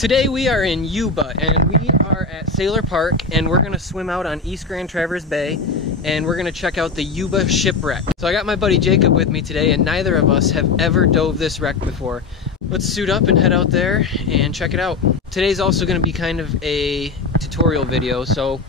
Today we are in Yuba and we are at Sailor Park and we're gonna swim out on East Grand Traverse Bay and we're gonna check out the Yuba shipwreck. So I got my buddy Jacob with me today and neither of us have ever dove this wreck before. Let's suit up and head out there and check it out. Today's also gonna be kind of a tutorial video so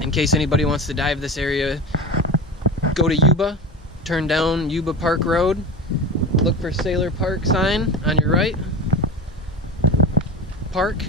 in case anybody wants to dive this area, go to Yuba, turn down Yuba Park Road, look for Sailor Park sign on your right, park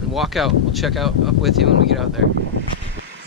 and walk out. We'll check out up with you when we get out there.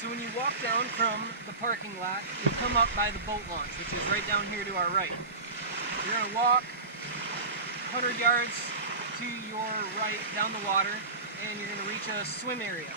So when you walk down from the parking lot, you'll come up by the boat launch, which is right down here to our right. You're gonna walk 100 yards to your right down the water, and you're gonna reach a swim area.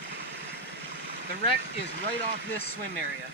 The wreck is right off this swim area.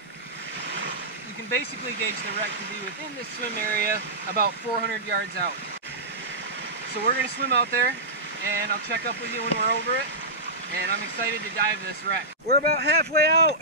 You can basically gauge the wreck to be within this swim area about 400 yards out. So we're gonna swim out there, and I'll check up with you when we're over it. And I'm excited to dive this wreck. We're about halfway out.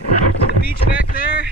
The beach back there.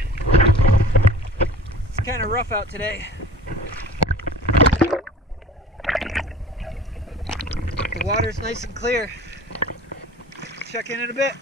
It's kind of rough out today. The water's nice and clear. Check in in a bit.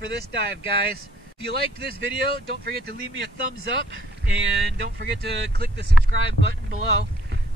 For this dive, guys. If you liked this video, don't forget to leave me a thumbs up and don't forget to click the subscribe button below.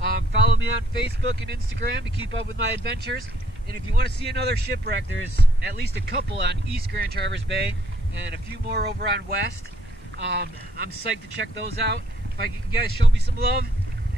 Um, follow me on Facebook and Instagram to keep up with my adventures. And if you want to see another shipwreck, there's at least a couple on East Grand Traverse Bay and a few more over on West. Um, I'm psyched to check those out. If I, you guys show me some love,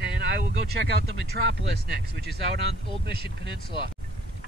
and I will go check out the Metropolis next, which is out on Old Mission Peninsula.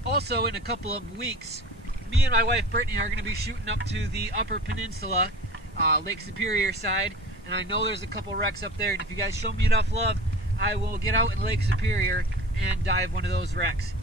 Also, in a couple of weeks, me and my wife Brittany are going to be shooting up to the Upper Peninsula, uh, Lake Superior side, and I know there's a couple wrecks up there. And if you guys show me enough love, I will get out in Lake Superior and dive one of those wrecks.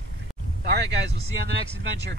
All right, guys, we'll see you on the next adventure.